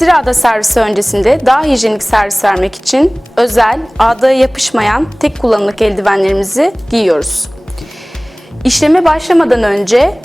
Nedir ağda servisi öncesinde daha hijyenik servis vermek için özel, ağdaya yapışmayan tek kullanımlık eldivenlerimizi giyiyoruz. İşleme başlamadan önce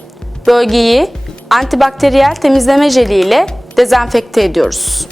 bölgeyi antibakteriyel temizleme jeli ile dezenfekte ediyoruz.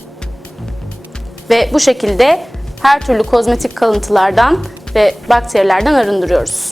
Ve bu şekilde her türlü kozmetik kalıntılardan ve bakterilerden arındırıyoruz.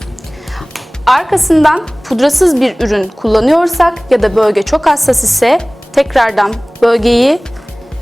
Arkasından pudrasız bir ürün kullanıyorsak ya da bölge çok hassas ise tekrardan bölgeyi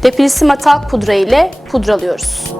Depilsima talk pudra ile pudralıyoruz.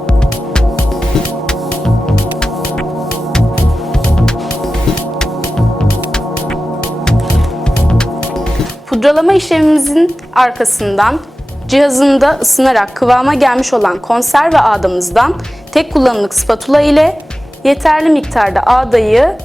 Pudralama işlemimizin arkasından cihazında ısınarak kıvama gelmiş olan konserve ağdamızdan tek kullanımlık spatula ile yeterli miktarda ağdayı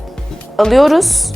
alıyoruz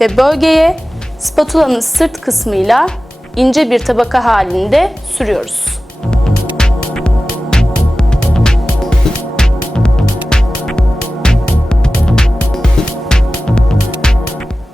ve bölgeye spatulanın sırt kısmıyla ince bir tabaka halinde sürüyoruz.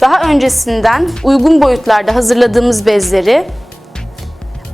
Daha öncesinden uygun boyutlarda hazırladığımız bezleri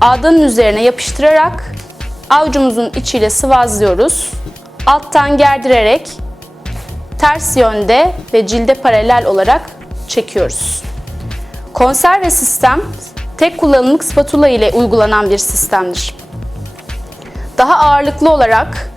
ağdanın üzerine yapıştırarak avucumuzun içiyle sıvazlıyoruz. Alttan gerdirerek ters yönde ve cilde paralel olarak çekiyoruz. Konserve sistem tek kullanımlık spatula ile uygulanan bir sistemdir. Daha ağırlıklı olarak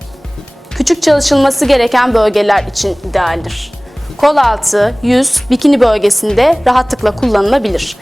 küçük çalışılması gereken bölgeler için idealdir. Kol altı, yüz, bikini bölgesinde rahatlıkla kullanılabilir.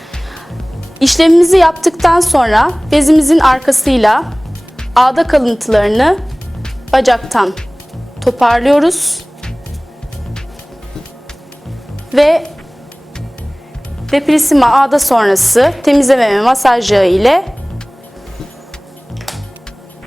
İşlemimizi yaptıktan sonra bezimizin arkasıyla ağda kalıntılarını bacaktan toparlıyoruz ve Deprisima ağda sonrası temizleme ve masaj yağı ile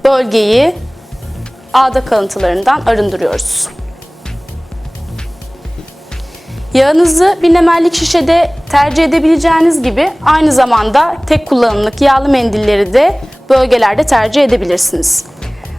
bölgeyi ağda kalıntılarından arındırıyoruz. Yağınızı bir nemellik şişede tercih edebileceğiniz gibi aynı zamanda tek kullanımlık yağlı mendilleri de bölgelerde tercih edebilirsiniz.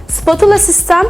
Spatula sistem,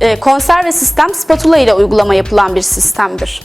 e, konserve sistem spatula ile uygulama yapılan bir sistemdir.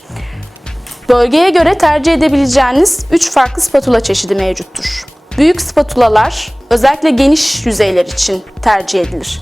Bölgeye göre tercih edebileceğiniz 3 farklı spatula çeşidi mevcuttur. Büyük spatulalar özellikle geniş yüzeyler için tercih edilir.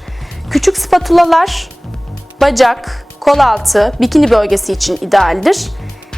Küçük spatulalar bacak, kol altı, bikini bölgesi için idealdir.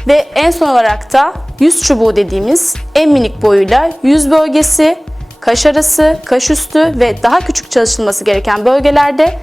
Ve en son olarak da yüz çubuğu dediğimiz en minik boyuyla yüz bölgesi, kaş arası, kaş üstü ve daha küçük çalışılması gereken bölgelerde